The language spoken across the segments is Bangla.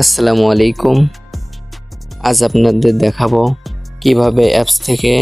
আসসালামু আলাইকুম। আজ আপনাদের দেখাবো কীভাবে অ্যাপস থেকে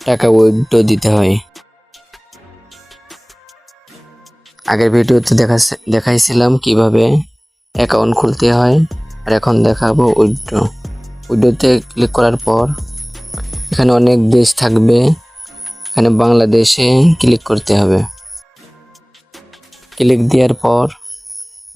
টাকা উইথড্র দিতে হয়। আগের ভিডিওতে দেখা দেখাইছিলাম কীভাবে অ্যাকাউন্ট খুলতে হয়, আর এখন দেখাবো উইথড্র উইথড্রতে ক্লিক করার পর এখানে অনেক দেশ থাকবে, এখানে বাংলাদেশে ক্লিক করতে হবে। ক্লিক দেওয়ার পর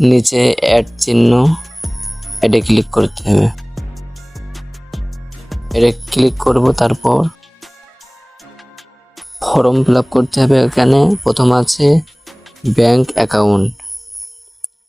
নিচে অ্যাড চিহ্ন অ্যাডে ক্লিক করতে হবে। এটা ক্লিক করব, তারপর ফর্ম ফিল করতে হবে এখানে। প্রথম আছে ব্যাংক অ্যাকাউন্ট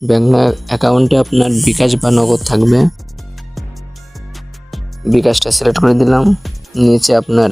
ব্যাংক অ্যাকাউন্টে আপনার বিকাশ বা নগদ থাকবে। বিকাশটা সিলেক্ট করে দিলাম। নিচে আপনার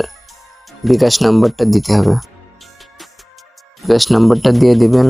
বিকাশ নাম্বারটা দিতে হবে। বিকাশ নাম্বারটা দিয়ে দিবেন।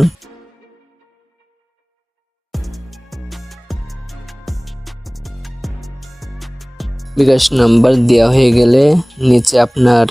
বিকাশ নাম্বার দেওয়া হয়ে গেলে নিচে আপনার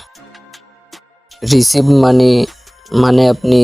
রিসিভ মানি মানে আপনি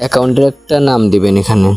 অ্যাকাউন্টের একটা নাম দিবেন এখানে।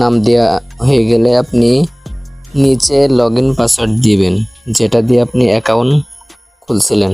নাম দেওয়া হয়ে গেলে আপনি নিচে লগ ইন পাসওয়ার্ড দিবেন, যেটা দিয়ে আপনি অ্যাকাউন্ট খুলছিলেন।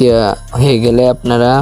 দেওয়া হয়ে গেলে আপনারা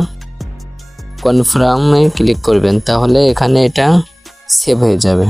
কনফার্মে ক্লিক করবেন, তাহলে এখানে এটা সেভ হয়ে যাবে।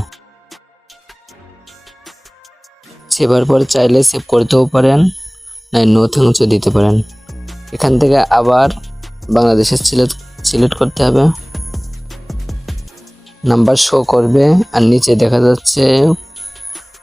সেভার পর চাইলে সেভ করতেও পারেন, না নো থ্যাংকসও দিতে পারেন। এখান থেকে আবার বাংলাদেশের সিলেক্ট সিলেক্ট করতে হবে। নাম্বার শো করবে, আর নিচে দেখা যাচ্ছে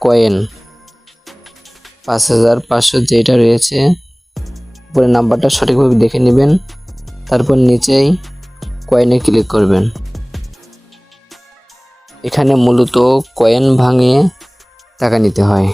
কয়েন পাঁচ হাজার পাঁচশো যেটা রয়েছে, উপরে নাম্বারটা সঠিকভাবে দেখে নেবেন, তারপর নিচেই কয়েনে ক্লিক করবেন। এখানে মূলত কয়েন ভাঙিয়ে টাকা নিতে হয়।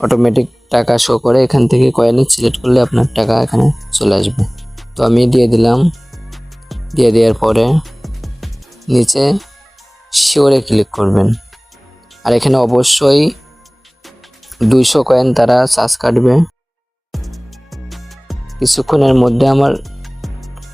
অটোমেটিক টাকা শো করে, এখান থেকে কয়েনে সিলেক্ট করলে আপনার টাকা এখানে চলে আসবে। তো আমি দিয়ে দিলাম। দিয়ে দেওয়ার পরে নিচে শিওরে ক্লিক করবেন। আর এখানে অবশ্যই দুইশো কয়েন তারা চার্জ কাটবে। কিছুক্ষণের মধ্যে আমার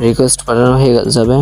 রিকোয়েস্ট পাঠানো হয়ে যাবে।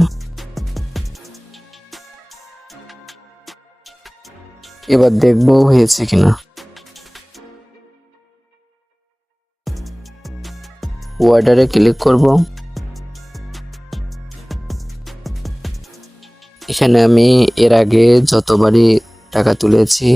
এবার দেখব হয়েছে কিনা। ওয়ার্ডারে ক্লিক করব। এখানে আমি এর আগে যতবারই টাকা তুলেছি,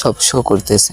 সব শো করতেছে।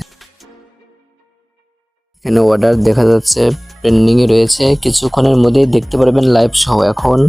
এখানে অর্ডার দেখা যাচ্ছে পেন্ডিংয়ে রয়েছে। কিছুক্ষণের মধ্যেই দেখতে পারবেন লাইভ সহ এখন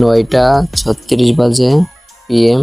নয়টা ছত্রিশ বাজে পিএম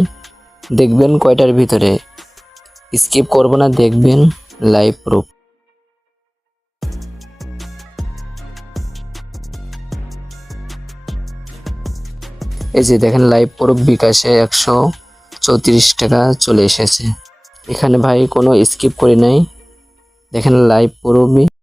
দেখবেন কয়টার ভিতরে। স্কিপ করব না, দেখবেন লাইভ প্রুফ এই যে দেখেন লাইভ প্রুফ বিকাশে একশো চৌত্রিশ টাকা চলে এসেছে। এখানে ভাই কোনো স্কিপ করি নাই। দেখেন লাইভ প্রুফই